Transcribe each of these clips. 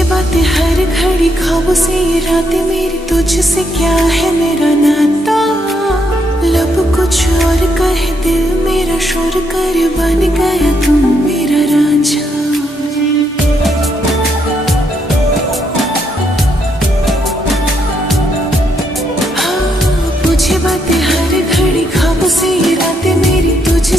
ये बातें हर घड़ी खाबों से, ये रातें मेरी तुझसे क्या है मेरा नाता? लब कुछ और कहे, दिल मेरा शोर कर, बन गया तुम मेरा राजा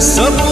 सब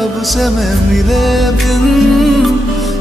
जब से मैं मिले बिन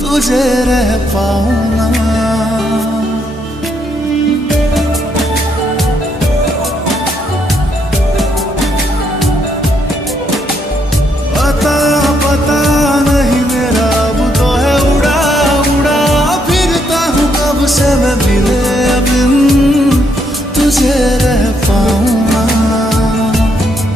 तुझे रह पाऊँ ना।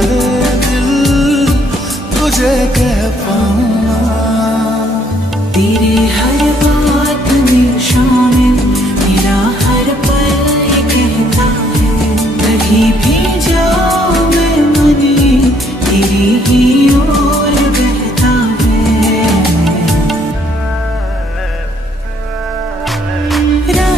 है दिल तुझे कह पा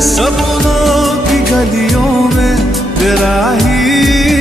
सपनों की गलियों में तेरा ही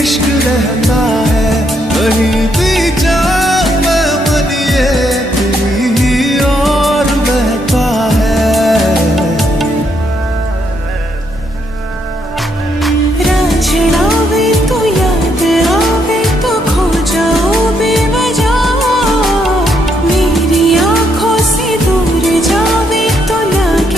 इश्क रहना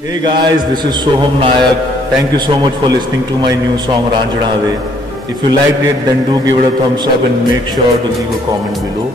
Hey guys, this is Soham Nayak. Thank you so much for listening to my new song Ranjanave. If you liked it, then do give it a thumbs up and make sure to leave a comment below.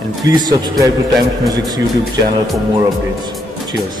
And please subscribe to Times Music's YouTube channel for more updates. Cheers.